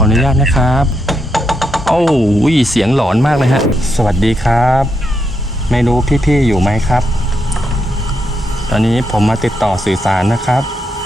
ออนุญาตนะครับโอ้ยเสียงหลอนมากเลยฮะ สวัสดีครับ ไม่รู้พี่ๆอยู่ไหมครับ ตอนนี้ผมมาติดต่อสื่อสารนะครับ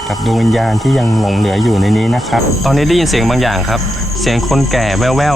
กับดวงวิญญาณที่ยังหลงเหลืออยู่ในนี้นะครับ ตอนนี้ได้ยินเสียงบางอย่างครับ เสียงคนแก่แว่ว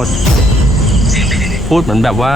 ๆพูดเหมือนแบบว่า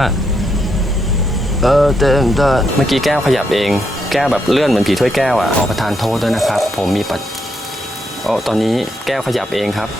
เออเติมเตเมื่อกี้แก้วขยับเอง แก้วแบบเลื่อนเหมือนผีถ้วยแก้วอะขอประทานโทษด้วยนะครับ ผมมีปัดโอ้ตอนนี้แก้วขยับเองครับ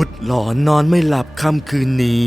พุทธหลอนนอนไม่หลับค่ำคืนนี้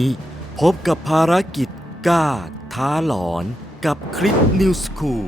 พบกับภารกิจกล้าท้าหลอนกับคลิปนิวสคูล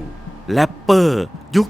แรปเปอร์ยุค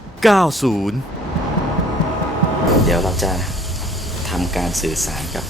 90 เดี๋ยวเราจะทำการสื่อสารกับ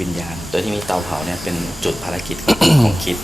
วิญญาณ โดยที่มีเตาเผาเนี่ยเป็นจุดภารกิจของคิด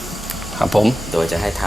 ครับผม โดยจะให้ท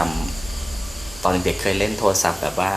ำตอนเด็กๆเคยเล่นโทรศัพท์แบบว่า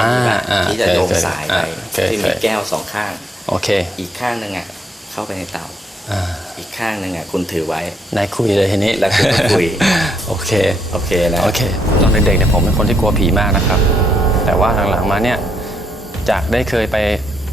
อ่ามีแบบอ่าที่จะเคยโยงเคยสายอ่าไปเคยที่เคมียแก้วสองข้าง โอเค อีกข้างหนึ่งอะเข้าไปในเตา อ่าอีกข้างหนึ่งอะคุณถือไว้ได้คุยเลยทีนี้แล้วคุณก็คุย โอเค โอเคนะโอเค ตอนเด็กๆเนี่ยผมเป็นคนที่กลัวผีมากนะครับ แต่ว่าหลังๆมาเนี่ยจากได้เคยไป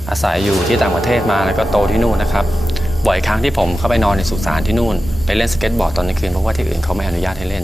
อาศัยอยู่ที่ต่างประเทศมาแล้วก็โตที่นู่นนะครับ บ่อยครั้งที่ผมเข้าไปนอนในสุสานที่นู่น ไปเล่นสเก็ตบอร์ดตอนกลางคืนเพราะว่าที่อื่นเขาไม่อนุญาตให้เล่น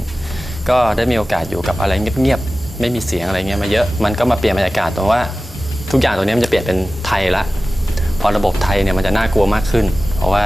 ก็ได้มีโอกาสอยู่กับอะไรเงียบๆไม่มีเสียงอะไรเงี้ยมาเยอะมันก็มาเปลี่ยนบรรยากาศตรงว่าทุกอย่างตรงนี้มันจะเปลี่ยนเป็นไทยละ พอระบบไทยเนี่ยมันจะน่ากลัวมากขึ้น เพราะว่า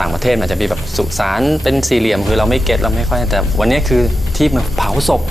ต่างประเทศมันจะมีแบบสุสานเป็นสี่เหลี่ยมคือเราไม่เก็ตเราไม่ค่อยแต่วันนี้คือที่มันเผาศพ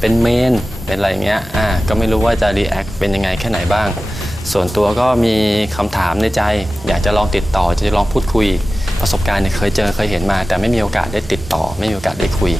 เป็นเมนเป็นอะไรเงี้ยอ่าก็ไม่รู้ว่าจะรีแอคเป็นยังไงแค่ไหนบ้าง ส่วนตัวก็มีคำถามในใจ อยากจะลองติดต่อจะลองพูดคุยประสบการณ์เนี่ยเคยเจอเคยเห็นมา แต่ไม่มีโอกาสได้ติดต่อ ไม่มีโอกาสได้คุย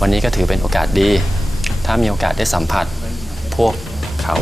วันนี้ก็ถือเป็นโอกาสดี ถ้ามีโอกาสได้สัมผัสพวกเขา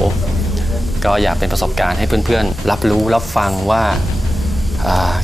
ก็อยากเป็นประสบการณ์ให้เพื่อนๆ รับรู้รับฟังว่า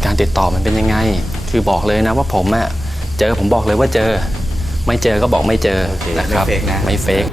การติดต่อมันเป็นยังไง คือบอกเลยนะว่าผมอะเจอผมบอกเลยว่าเจอ ไม่เจอก็บอกไม่เจอโอเคนะครับไม่เฟกนะไม่เฟก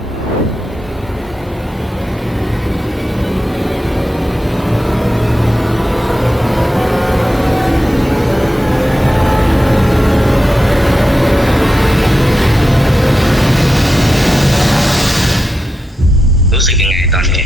รู้สึกยังไงตอนนี้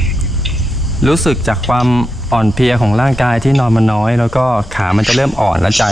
รู้สึกจากความ อ่อนเพลียของร่างกายที่นอนมันน้อย แล้วก็ขามันจะเริ่มอ่อนและใจ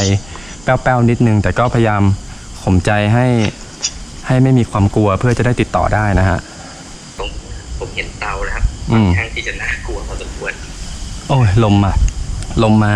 แป้วๆนิดนึง แต่ก็พยายามข่มใจให้ให้ไม่มีความกลัวเพื่อจะได้ติดต่อได้นะฮะผมผมเห็นเตาแล้วครับอืมค่อนข้างที่จะน่ากลัวพอสมควรโอ้ยลมมาลมมา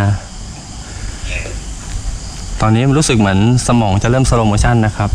ตอนนี้รู้สึกเหมือนสมองจะเริ่มสโลโมชันนะครับ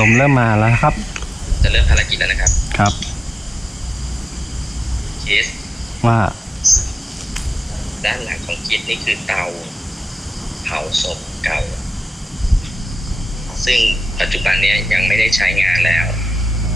ลมเริ่มมาแล้วครับ จะเริ่มภารกิจแล้วนะครับครับเคสว่า ด้านหลังของ คิดนี่คือเตาเผาศพเก่า ซึ่งปัจจุบันเนี้ยยังไม่ได้ใช้งานแล้ว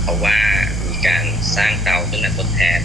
เพราะว่ามีการสร้างเตาขึ้นมาทดแทน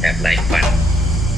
แบบไร้ควัน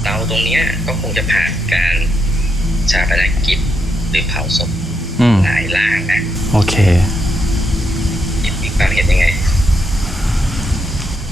เตาตรงเนี้ยก็คงจะผ่านการชาปนกิจหรือเผาศพอืมหลายล่างนะโอเคคิดมีความเห็นยังไง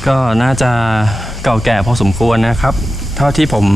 ก็น่าจะเก่าแก่พอสมควรนะครับ เท่าที่ผม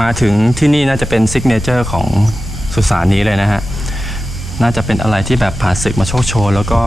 มาถึงที่นี่น่าจะเป็นซิกเนเจอร์ของสุสานนี้เลยนะฮะ น่าจะเป็นอะไรที่แบบผ่านศึกมาโชคโชนแล้วก็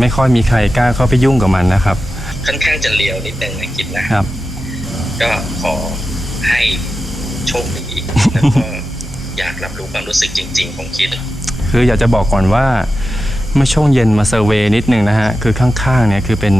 ไม่ค่อยมีใครกล้าเข้าไปยุ่งกับมันนะครับ ค่อนข้างจะเลียวนิดนึงนะคิดนะครับ ก็ขอให้โชคดีแล้วก็อยากรับรู้ความรู้สึกจริง ๆ ของคิด คืออยากจะบอกก่อนว่าเมื่อช่วงเย็นมาเซอร์เวย์นิดนึงนะฮะ คือข้างๆเนี่ยคือเป็น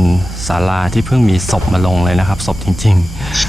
ศาลาที่เพิ่งมีศพมาลงเลยนะครับศพจริง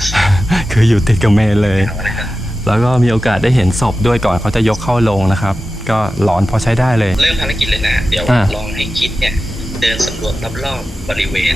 ๆ คืออยู่ติดกับเมนเลยเอาละครับ แล้วก็มีโอกาสได้เห็นศพด้วยก่อนเขาจะยกเข้าลงนะครับ ก็หลอนพอใช้ได้เลย เริ่มภารกิจเลยนะ เดี๋ยวอ่าลองให้คิดเนี่ยเดินสำรวจรอบๆบริเวณ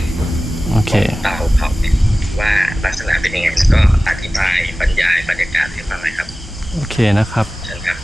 โอเค เตาเผาเนี่ยว่าลักษณะเป็นยังไงแล้วก็อธิบายบรรยายบรรยากาศให้ฟังหน่อยครับโอเคนะครับ เชิญครับ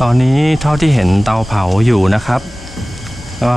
ตอนนี้เท่าที่เห็นเตาเผาอยู่นะครับก็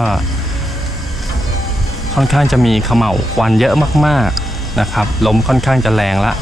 ค่อนข้างจะมีเขม่าวควันเยอะมากๆนะครับลมค่อนข้างจะแรงละ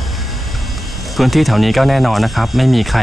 พื้นที่แถวนี้ก็แน่นอนนะครับ ไม่มีใคร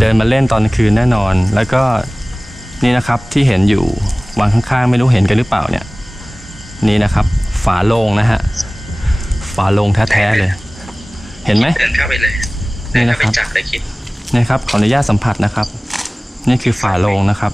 เดินมาเล่นตอนกลางคืนแน่นอน แล้วก็นี่นะครับที่เห็นอยู่วางข้างๆ ไม่รู้เห็นกันหรือเปล่าเนี่ย นี่นะครับ ฝาโลงนะฮะฝาโลงแท้ๆเลย เห็นไหมเดินเข้าไปเลยนี่เดินนะครัเข้าบไปจับเลยคิดนี่ครับขออนุญาตสัมผัสนะครับ นี่คือฝาโลงนะครับ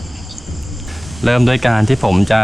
เริ่มด้วยการที่ผมจะ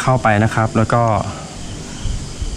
เข้าไปนะครับ แล้วก็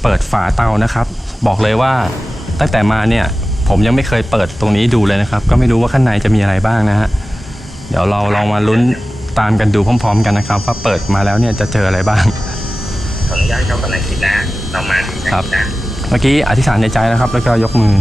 เปิดฝาเตานะครับ บอกเลยว่าตั้งแต่มาเนี่ย ผมยังไม่เคยเปิดตรงนี้ดูเลยนะครับ ก็ไม่รู้ว่าข้างในจะมีอะไรบ้างนะฮะเดี๋ยวเราลองมาลุ้นตามกันดูพร้อม ๆ กันนะครับ ว่าเปิดมาแล้วเนี่ยจะเจออะไรบ้างขออนุญาตเข้ากันนะคิดนะเรามาดีนะครับนะเมื่อกี้อธิษฐานในใจนะครับ แล้วก็ยกมือ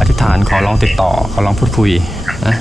อธิษฐานขอลองติดต่อขอลองพูดคุยนะ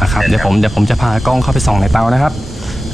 อะครับเดี๋ยวผมเดี๋ยวผมจะพากล้องเข้าไปส่องในเตานะครับ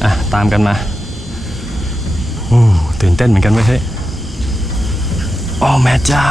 อะตามกันมาอู้ตื่นเต้นเหมือนกันเว้ยเฮ้ยโอ้แม่เจ้า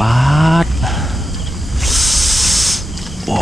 ปาดโอ้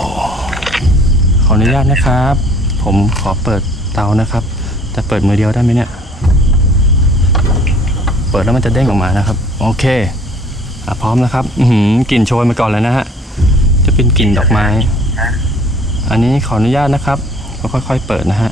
ขออนุญาตนะครับ ผมขอเปิดเตานะครับจะเปิดมือเดียวได้ไหมเนี่ย เปิดแล้วมันจะเด้งออกมานะครับ โอเคอะพร้อมแล้วครับ อือหือกลิ่นโชยมาก่อนเลยนะฮะ จะเป็นกลิ่นดอกไม้ อันนี้ขออนุญาตนะครับก็ค่อย ๆ เปิดนะฮะ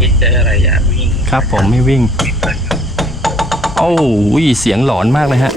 คิดเจออะไรอย่าวิ่ง ครับผมไม่วิ่ง โอ้ยเสียงหลอนมากเลยฮะ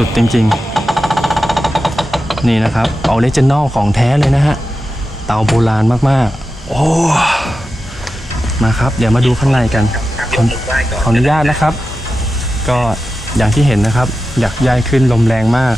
สุดจริงๆ นี่นะครับออริจินอลของแท้เลยนะฮะ เตาโบราณมากๆ โอ้ มาครับ เดี๋ยวมาดูข้างในกันครับยกมือขออนุญาตนะครับ ก็อย่างที่เห็นนะครับ อยากย้ายขึ้นลมแรงมาก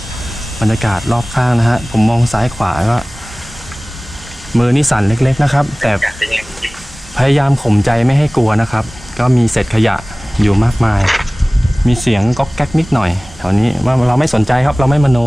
บรรยากาศรอบข้างนะฮะ ผมมองซ้ายขวาก็มือนี่สั่นเล็ก ๆ นะครับ แต่พยายามข่มใจไม่ให้กลัวนะครับ ก็มีเศษขยะอยู่มากมาย มีเสียงก๊อกแก๊กนิดหน่อย ถวนี้ว่าเราไม่สนใจครับเราไม่มโน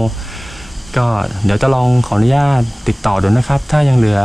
ก็เดี๋ยวจะลองขออนุญาตติดต่อดูนะครับ ถ้ายังเหลือ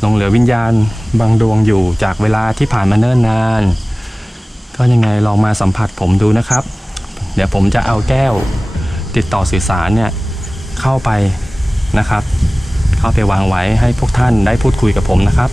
หลงเหลือวิญญาณบางดวงอยู่จากเวลาที่ผ่านมาเนิ่นนาน ก็ยังไงลองมาสัมผัสผมดูนะครับ เดี๋ยวผมจะเอาแก้วติดต่อสื่อสารเนี่ยเข้าไปนะครับ เข้าไปวางไว้ให้พวกท่านได้พูดคุยกับผมนะครับ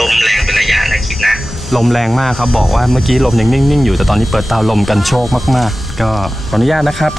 ลมแรงเป็นระยะนะคิดนะ ลมแรงมากครับบอกว่าเมื่อกี้ลมยังนิ่งๆอยู่แต่ตอนนี้เปิดเตาลมกันโชกมากๆ ก็ขออนุญาตนะครับ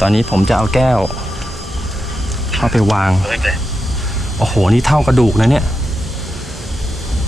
ตอนนี้ผมจะเอาแก้วเข้าไปวางเฮ้ยเลยโอ้โห นี่เท่ากระดูกนะเนี่ย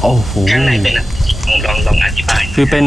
โอ้โหข้างในเป็นอะไรลองลองอธิบาย คือเป็น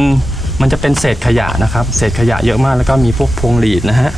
มันจะเป็นเศษขยะนะครับ เศษขยะเยอะมากแล้วก็มีพวกพวงหลีดนะฮะ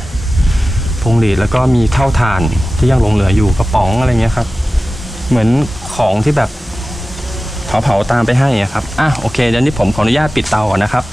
พวงหลีดแล้วก็มีเท่าถ่านที่ยังหลงเหลืออยู่กระป๋องอะไรเงี้ยครับ เหมือนของที่แบบเผาๆตามไปให้อะครับอะโอเคเดี๋ยวนี้ผมขออนุญาตปิดเตาก่อนนะครับ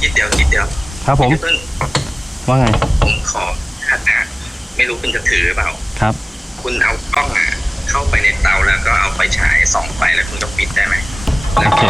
คิดเดียวคิดเดียวครับผมพี่เพิ่งว่าไงผมขอขัดนะไม่รู้คุณจะถือหรือเปล่าครับ คุณเอากล้องอะเข้าไปในเตาแล้วก็เอาไฟฉายส่องไฟแล้วคุณก็ปิดได้ไหมแล้วโอเค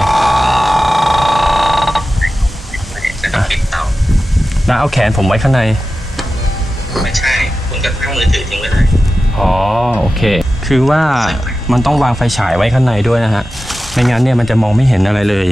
แล้วก็ปิดเตาแล้วเอาแขนผมไว้ข้างใน ไม่ใช่ คุณก็ตั้งมือถือทิ้งไว้เลยอ๋อโอเค คือว่ามันต้องวางไฟฉายไว้ข้างในด้วยนะฮะไม่งั้นเนี่ยมันจะมองไม่เห็นอะไรเลย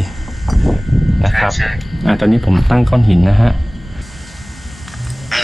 นะครับ ใช่อะตอนนี้ผมตั้งก้อนหินนะฮะ เอ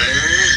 อ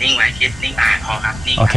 นิ่งไว้คิดนิ่งอ่าพอครับ นิ่งโอเค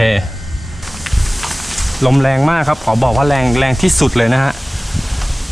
ลมแรงมากครับ ขอบอกว่าแรงแรงที่สุดเลยนะฮะ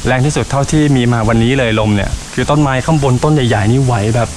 แรงที่สุดเท่าที่มีมาวันนี้เลยลมเนี่ย คือต้นไม้ข้างบนต้นใหญ่ๆนี่ไหวแบบ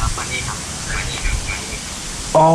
ครับมานี่ครับมานี่ครับมานี่โอ้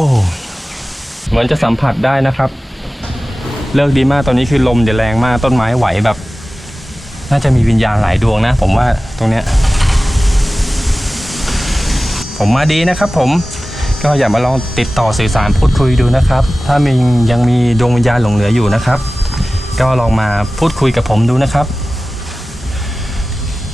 เหมือนจะสัมผัสได้นะครับ เลิกดีมากตอนนี้คือลมเดี๋ยวแรงมากต้นไม้ไหวแบบ น่าจะมีวิญญาณหลายดวงนะ ผมว่าตรงเนี้ย ผมมาดีนะครับ ผมก็อย่ามาลองติดต่อสื่อสารพูดคุยดูนะครับ ถ้ามียังมีดวงวิญญาณหลงเหลืออยู่นะครับ ก็ลองมาพูดคุยกับผมดูนะครับ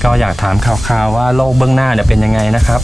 ก็อยากถามข่าวๆว่าโลกเบื้องหน้าเนี่ยเป็นยังไงนะครับ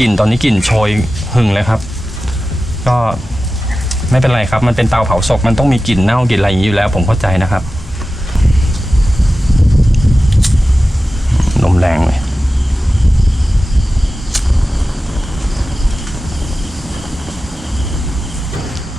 กลิ่นตอนนี้กลิ่นโชยหึงเลยครับ ก็ไม่เป็นไรครับ มันเป็นเตาเผาศพมันต้องมีกลิ่นเน่ากลิ่นอะไรอย่างนี้อยู่แล้ว ผมเข้าใจนะครับ ลมแรงเลย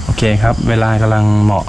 โอเคครับ เวลากำลังเหมาะ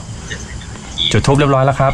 จุดทูบเรียบร้อยแล้วครับ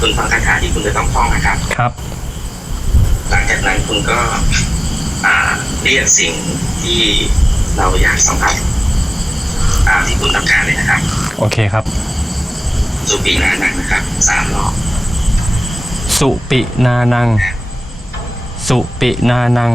คุณฟังคาถาที่คุณจะต้องท่องนะครับ ครับ หลังจากนั้นคุณก็อ่าเรียกสิ่งที่เราอยากสัมผัสตามที่คุณต้องการเลยนะครับ โอเคครับ สุปีนานังนะครับสามรอบสุปินานัง สุปินานัง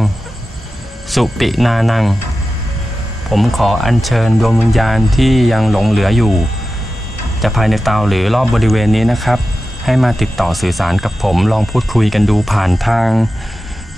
สุปินานัง ผมขออัญเชิญดวงวิญญาณที่ยังหลงเหลืออยู่ จะภายในเตาหรือรอบบริเวณนี้นะครับ ให้มาติดต่อสื่อสารกับผมลองพูดคุยกันดูผ่านทาง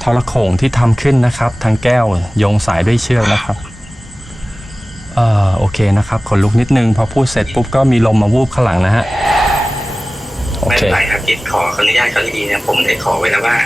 ทรโขงที่ทำขึ้นนะครับ ทางแก้วโยงสายด้วยเชือกนะครับเอ่อโอเคนะครับขนลุกนิดนึง พอพูดเสร็จปุ๊บก็มีลมมาวูบข้างหลังนะฮะ โอไม่เค เป็นไรครับกิดขออนุญาตเขาดีๆนะผมได้ขอไว้แล้วว่า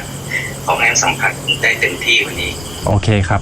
ขอให้สัมผัสได้เต็มที่วันนี้โอเคครับ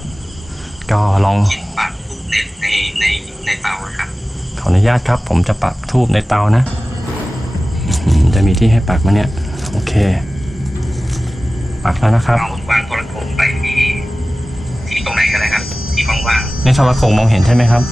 ก็ลองคิดปากทุกในในในในเตาอะครับ ขออนุญาตครับ ผมจะปักทูบในเตานะอื้อหือจะมีที่ให้ปักไหมาเนี่ย โอเค ปักแล้วนะครับเอาวางโทรศัพท์ไปที่ที่ตรงไหนก็ได้ครับ ที่ว่างนี่โทรโขงมองเห็นใช่ไหมครับ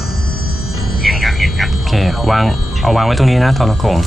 ๆเห็นครับเห็นครับโอเควางเอาวางไว้ตรงนี้นะโทรโขง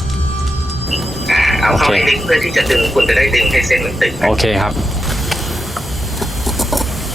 อ่าเอาเข้าโอเคให้ลึกเพื่อที่จะดึงคุณจะได้ดึงให้เส้นมันตึงโอเคครับ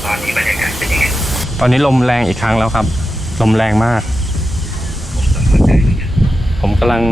ตอนนี้บรรยากาศเป็นยังไง ตอนนี้ลมแรงอีกครั้งแล้วครับ ลมแรงมากผมสัมผัสได้เหมือนกันผมกำลัง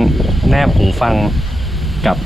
แนบหูฟังกับ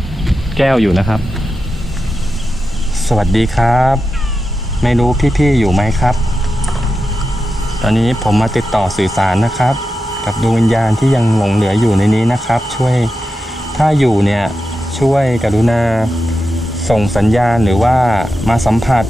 แก้วอยู่นะครับ สวัสดีครับ ไม่รู้พี่ๆอยู่ไหมครับ ตอนนี้ผมมาติดต่อสื่อสารนะครับ กับดวงวิญญาณที่ยังหลงเหลืออยู่ในนี้นะครับ ช่วยถ้าอยู่เนี่ยช่วยกรุณาส่งสัญญาณหรือว่ามาสัมผัส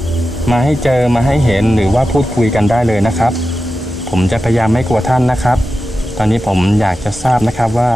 มาให้เจอมาให้เห็นหรือว่าพูดคุยกันได้เลยนะครับ ผมจะพยายามไม่กลัวท่านนะครับ ตอนนี้ผมอยากจะทราบนะครับว่า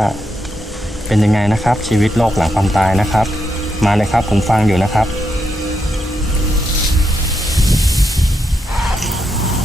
เป็นยังไงนะครับ ชีวิตโลกหลังความตายนะครับ มาเลยครับผมฟังอยู่นะครับ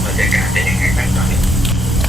บรรยากาศเป็นยังไงบ้างตอนนี้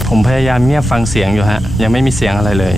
ผมพยายามเงียบฟังเสียงอยู่ฮะ ยังไม่มีเสียงอะไรเลย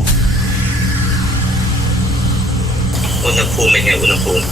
อุณหภูมิเป็นไงอุณหภูมิ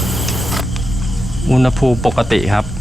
อุณหภูมิปกติครับป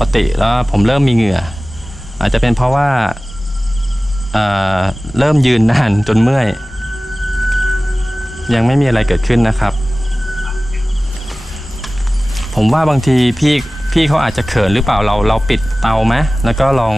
กติแล้วผมเริ่มมีเหงื่อ อาจจะเป็นเพราะว่าเอ่อเริ่มยืนนานจนเมื่อย ยังไม่มีอะไรเกิดขึ้นนะครับ ผมว่าบางทีพี่พี่เขาอาจจะเขินหรือเปล่าเราเราปิดเตาไหมแล้วก็ลอง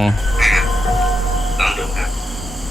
ลองดูครับ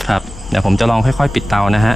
ครับ เดี๋ยวผมจะลองค่อยๆ ปิดเตานะฮะ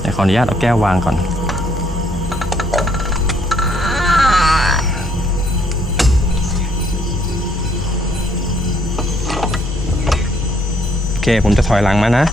เดี๋ยวขออนุญาตเอาแก้ววางก่อน เคผมจะถอยหลังมานะ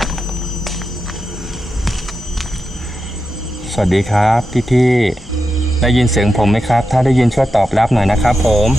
สวัสดีครับพี่ๆได้ยินเสียงผมไหมครับ ถ้าได้ยินช่วยตอบรับหน่อยนะครับผม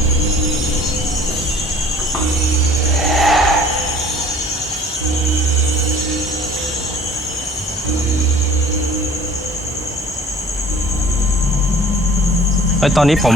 เอ้ยตอนนี้ผม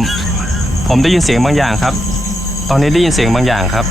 ผมได้ยินเสียงบางอย่างครับ ตอนนี้ได้ยินเสียงบางอย่างครับ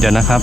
เดี๋ยวนะครับ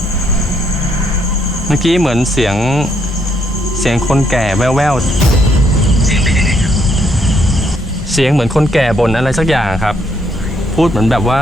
เมื่อกี้เหมือนเสียงเสียงคนแก่แว่วเสียงเป็นยังไงครับ เสียงเหมือนคนแก่บ่นอะไรสักอย่างครับ พูดเหมือนแบบว่า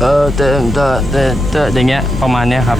เออเตอเตอเตอเตออย่างเงี้ยประมาณเนี้ยครับ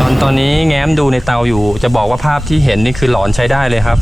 ตอนตอนนี้แง้มดูในเตาอยู่ จะบอกว่าภาพที่เห็นนี่คือหลอนใช้ได้เลยครับ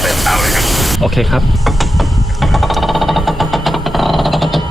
เปิดเตาเลยครับ โอเคครับ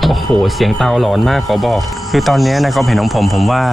โอ้โห เสียงเตาหลอนมากขอบอก คือตอนนี้ในความเห็นของผมผมว่า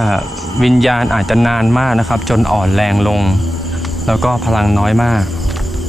วิญญาณอาจจะนานมากนะครับ จนอ่อนแรงลง แล้วก็พลังน้อยมาก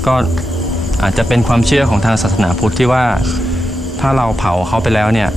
ก็อาจจะเป็นความเชื่อของทางศาสนาพุทธที่ว่า ถ้าเราเผาเขาไปแล้วเนี่ย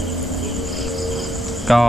ก็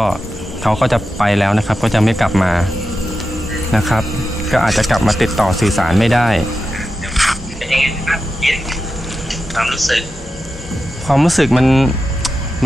เขาก็จะไปแล้วนะครับ ก็จะไม่กลับมานะครับ ก็อาจจะกลับมาติดต่อสื่อสารไม่ได้เป็นยังไง ความรู้สึก ความรู้สึกมัน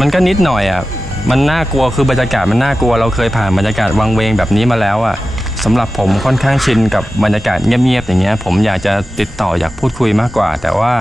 มันก็นิดหน่อยอะ มันน่ากลัวคือบรรยากาศมันน่ากลัวเราเคยผ่านบรรยากาศวังเวงแบบนี้มาแล้วอะสำหรับผมค่อนข้างชินกับบรรยากาศเงียบๆอย่างเงี้ย ผมอยากจะติดต่ออยากพูดคุยมากกว่า แต่ว่า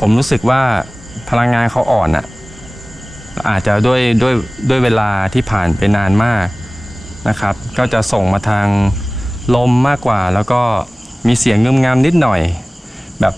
ผมรู้สึกว่าพลังงานเขาอ่อนอะ อาจจะด้วยด้วยด้วยเวลาที่ผ่านไปนานมากนะครับ ก็จะส่งมาทางลมมากกว่า แล้วก็มีเสียงเงึมงำนิดหน่อย แบบ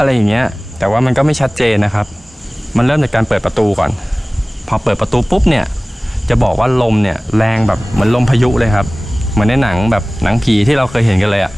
อะไรอย่างเงี้ย แต่ว่ามันก็ไม่ชัดเจนนะครับ มันเริ่มจากการเปิดประตูก่อน พอเปิดประตูปุ๊บเนี่ย จะบอกว่าลมเนี่ยแรงแบบเหมือนลมพายุเลยครับ เหมือนในหนังแบบหนังผีที่เราเคยเห็นกันเลยอะ่ะ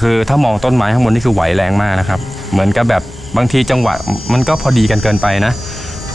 คือถ้ามองต้นไม้ข้างบนนี่คือไหวแรงมากนะครับ เหมือนกับแบบบางทีจังหวะมันก็พอดีกันเกินไปนะ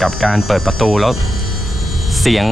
กับการเปิดประตูแล้วเสียง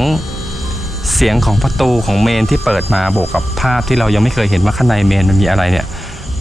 เสียงของประตูของเมนที่เปิดมาบวกกับภาพที่เรายังไม่เคยเห็นว่าข้างในเมนมันมีอะไรเนี่ย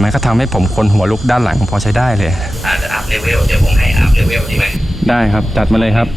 มันก็ทำให้ผมคนหัวลุกด้านหลังพอใช้ได้เลยอาจจะอัพเลเวลเดี๋ยวผมให้อัพเลเวลดีไหมได้ครับจัดมาเลยครับ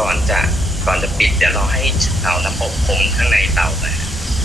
ก่อนจะก่อนจะปิดเดี๋ยวเราให้เอาน้ำอบพรมข้างในเตานะ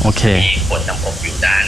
โอเคมีขวดน้ำอบอยู่ด้าน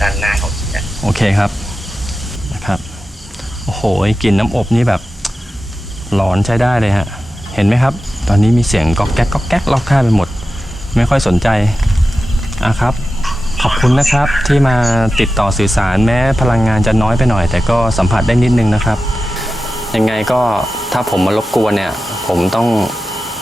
ด้านหน้าของกิจโอเคครับนะครับโอ้โหกลิ่นน้ำอบนี่แบบ หลอนใช้ได้เลยฮะเห็นไหมครับ ตอนนี้มีเสียงก๊อกแก๊กก๊อกแก๊กรอบข้างไปหมด ไม่ค่อยสนใจอะครับ ขอบคุณนะครับที่มาติดต่อสื่อสารแม้พลังงานจะน้อยไปหน่อย แต่ก็สัมผัสได้นิดนึงนะครับ ยังไงก็ถ้าผมมารบกวนเนี่ย ผมต้อง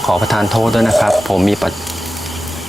ขอประทานโทษด้วยนะครับ ผมมีปัจ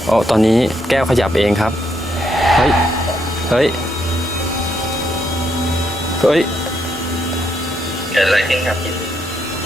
โอ้ตอนนี้แก้วขยับเองครับ เฮ้ย เฮ้ย เฮ้ย เกิดอะไรขึ้นครับพี่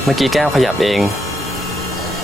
เมื่อกี้แก้วขยับเอง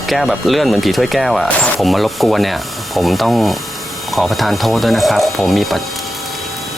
แก้วแบบเลื่อนเหมือนผีถ้วยแก้วอะถ้าผมมารบกวนเนี่ย ผมต้อง ขอประทานโทษด้วยนะครับ ผมมีปัจ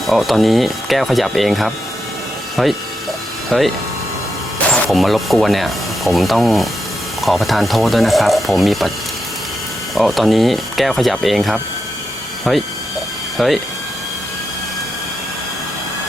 โอ้ตอนนี้แก้วขยับเองครับ เฮ้ย เฮ้ย ถ้าผมมารบกวนเนี่ย ผมต้องขอประทานโทษด้วยนะครับ ผมมีปัจโอ้ตอนนี้แก้วขยับเองครับ เฮ้ย เฮ้ย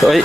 เฮ้ย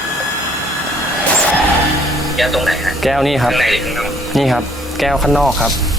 แก้วตรงไหนฮะแก้วนี่ครับ ข้างในหรือข้างนอก นี่ครับ แก้วข้างนอกครับแก้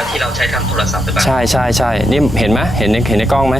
วที่เราใช้ทำโทรศัพท์หรือเปล่าใช่ใช่ใช่นี่เห็นไหมเห็นในเห็นในกล้องไหม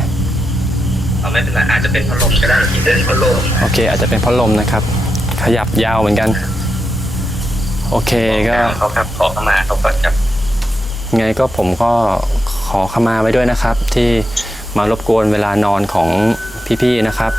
เอาไม่เป็นไรอาจจะเป็นพัดลมก็ได้ที่เดินพัดลมโอเค อาจจะเป็นพัดลมนะครับ ขยับยาวเหมือนกัน โอเคก็ เขาครับขอเข้ามาเขาก่อนครับไงก็ผมก็ขอขมาไว้ด้วยนะครับ ที่มารบกวนเวลานอนของพี่ๆนะครับ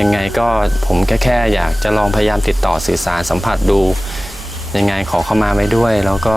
ยังไงก็ผมแค่แค่อยากจะลองพยายามติดต่อสื่อสารสัมผัสดู ยังไงขอเข้ามาไว้ด้วย แล้วก็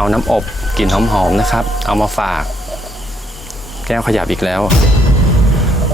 เอาน้ำอบกลิ่นหอมๆนะครับ เอามาฝาก แก้วขยับอีกแล้ว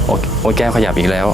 โอโอ้แก้วขยับอีกแล้ว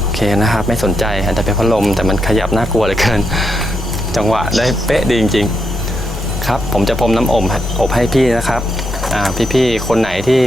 โอเคนะครับ ไม่สนใจอาจจะเป็นพัดลม แต่มันขยับน่ากลัวเหลือเกิน จังหวะได้เป๊ะดีจริง ๆ ครับ ผมจะพรมน้ำอบอบให้พี่นะครับอ่าพี่ๆคนไหนที่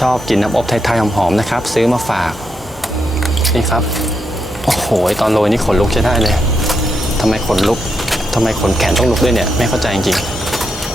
ชอบกินน้ำอบไทยๆหอมๆนะครับ ซื้อมาฝากนี่ครับ โอ้โห ตอนโรยนี่ขนลุกใช้ได้เลยทำไมขนลุก ทำไมขนแขนต้องลุกด้วยเนี่ยไม่เข้าใจจริง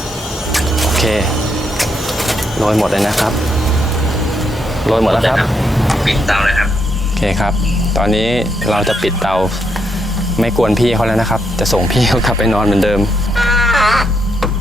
ๆโอเคโรยหมดเลยนะครับโรยหมดแล้วครับ ปิดเตาเลยครับโอเคครับ ตอนนี้เราจะปิดเตาไม่กวนพี่เขาแล้วนะครับ จะส่งพี่เขากลับไปนอนเหมือนเดิม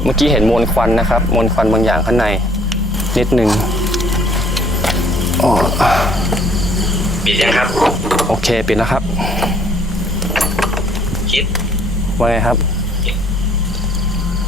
เมื่อกี้เห็นมวลควันนะครับ มวลควันบางอย่างข้างใน นิดนึงอ๋อปิดยังครับ โอเค ปิดแล้วครับ คิด ว่าไงครับ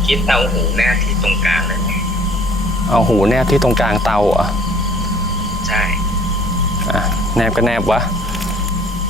คิดเตาหูแนบที่ตรงกลางเลยเอาหูแนบที่ตรงกลางเตาเหรอะใช่อะแนบก็แนบวะ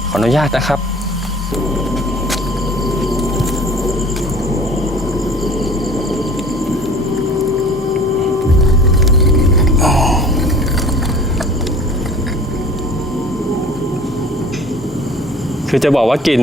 ขออนุญาตนะครับคือจะบอกว่ากลิ่น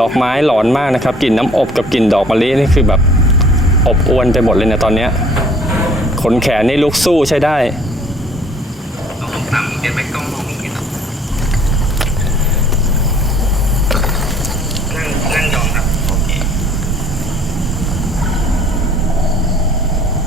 ดอกไม้หลอนมากนะครับกลิ่นน้ำอบกับกลิ่นดอกมะลินี่คือแบบอบอวนไปหมดเลยเนี่ยตอนเนี้ยขนแขนนี่ลุกสู้ใช้ได้เอาลงต่ำเห็นไหมกล้องมองไม่เห็นนั่งนั่งยองครับโอเค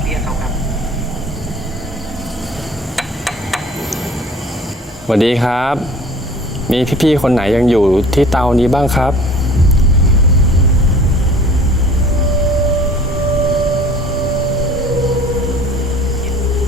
เรียกเขาครับสวัสดีครับ มีพี่ๆคนไหนยังอยู่ที่เตานี้บ้างครับ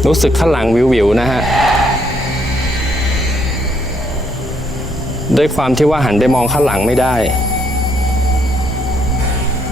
รู้สึกข้างหลังวิวๆนะฮะด้วยความที่ว่าหันไปมองข้างหลังไม่ได้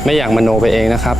ไม่อยากมโนไปเองนะครับ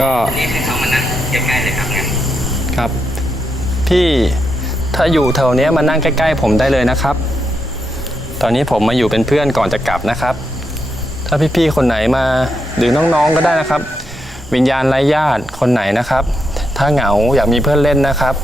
ก็เรียกให้เขามานั่งใกล้ๆเลยครับงั้นครับ พี่ถ้าอยู่แถวนี้มานั่งใกล้ ๆ ผมได้เลยนะครับ ตอนนี้ผมมาอยู่เป็นเพื่อนก่อนจะกลับนะครับ ถ้าพี่ๆคนไหนมาหรือน้องๆก็ได้นะครับ วิญญาณไร้ญาติคนไหนนะครับ ถ้าเหงาอยากมีเพื่อนเล่นนะครับ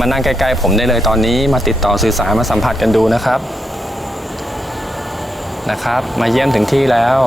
มานั่งใกล้ๆผมได้เลยตอนนี้มาติดต่อสื่อสารมาสัมผัสกันดูนะครับนะครับ มาเยี่ยมถึงที่แล้ว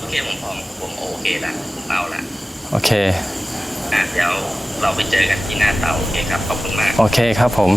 โอเคผมพร้อมผมโอเคละผมเบาละโอเค โอเคครับผม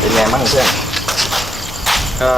เป็นไงบ้างเพื่อน ก็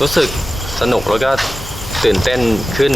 รู้สึกสนุกแล้วก็ตื่นเต้นขึ้น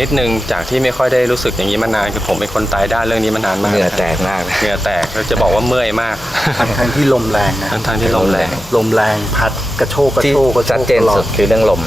นิดนึงจากที่ไม่ค่อยได้รู้สึกอย่างนี้มานานคือผมเป็นคนตายด้านเรื่องนี้มานานมากเหงื่อนะครับแตกมากนะเหงื่อแตกแล้วจะบอกว่าเมื่อยมาก ทั้งทั้งที่ลมแรงนะทั้งทางๆที่ลมแรง ลมแรงพัดกระโชกกระที่โชกกระโชชัดกเจนตลอสุดคือเรื่องลม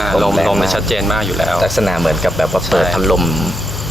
อ่าลมแรงลมมามันกชัดเจนมากอยู่แล้ว ลักษณะเหมือนกับแบบว่าเปิดใช่ พัดลม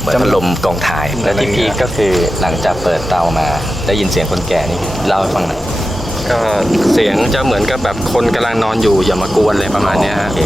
เหมือนพัดลมกองถ่าย และที่พีคก็คือหลังจากเปิดเตามา ได้ยินเสียงคนแก่นี่เล่าให้ฟังหน่อยก็เสียงจะเหมือนกับแบบคนกำลังนอนอยู่อย่ามากวนเลยประมาณเนี้ยฮะโอเค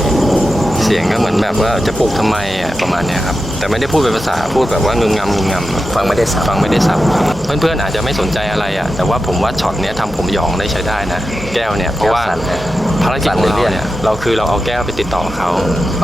เสียงก็เหมือนแบบว่าจะปลุกทำไมอะประมาณเนี้ยครับแต่ไม่ได้พูดเป็นภาษาพูดแบบว่างึมงำงึมงำ ฟังไม่ได้สับ ฟังไม่ได้สับเพื่อนๆอาจจะไม่สนใจอะไรอะ แต่ว่าผมว่าช็อตเนี้ยทำผมหยองได้ใช้ได้นะ แก้วเนี่ย เพราะว่าแก้วสั่นนะ ภารกิจของสั่นเราเรื่อยๆเนี่ยเราคือเราเอาแก้วไปติดต่อเขา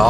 อ๋อ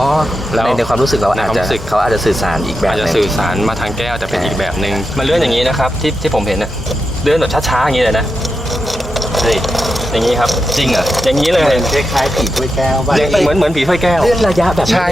แล้วในในความรู้สึกเราในอาจความจะรู้สึกเขาอาจจะสื่อสารอีกแบบอาจหจะนึงสื่อสารมาทางแก้วแต่เป็นอีกแบบหนึ่งมันเลื่อนอย่างนี้นะครับที่ที่ผมเห็นน่ะเลื่อนแบบช้าๆอย่างนี้เลยนะนี่อย่างนี้ครับจริงเหรออย่างนี้เลยเหมือนคล้ายๆผีถ้วยแก้วบ้างเหมือนเหมือนผีถ้วยแก้วเลื่อนระยะแบบนี้ใช่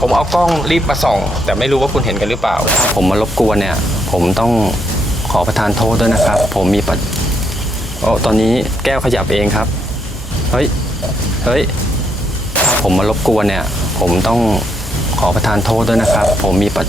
ผมเอากล้องรีบมาส่อง แต่ไม่รู้ว่าคุณเห็นกันหรือเปล่า ผมมารบกวนเนี่ย ผมต้องขอประทานโทษด้วยนะครับ ผมมีปัจโอ้ตอนนี้แก้วขยับเองครับ เฮ้ย เฮ้ยผมมารบกวนเนี่ย ผมต้องขอประทานโทษด้วยนะครับ ผมมีปัจ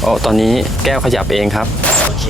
โอ้ตอนนี้แก้วขยับเองครับ โอเค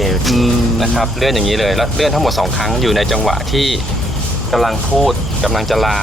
นะครับ เลื่อนอย่างนี้เลยแล้วเลื่อนทั้งหมดสองครั้งอยู่ในจังหวะที่กำลังพูดกำลังจะลา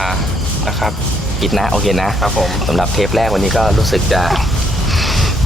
นะครับ ปิดนะ โอเคนะครับผม สำหรับเทปแรกวันนี้ก็รู้สึกจะ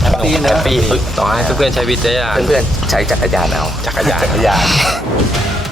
แฮปปี้นะ แฮปปี้ต่อให้เพื่อนๆใช้วิทยาเพื่อนๆ ใช้จักรยานเอาจักรยานจักรยาน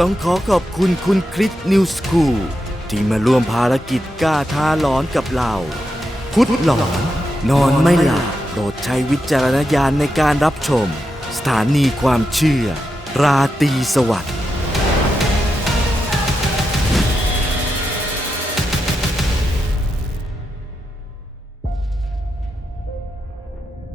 ต้องขอขอบคุณคุณคริสนิวสคูล ที่มาร่วมภารกิจกล้าท้าหลอนกับเรา พุทธหลอน นอนไม่หลับโปรดใช้วิจารณญาณในการรับชม สถานีความเชื่อ ราตรีสวัสดิ์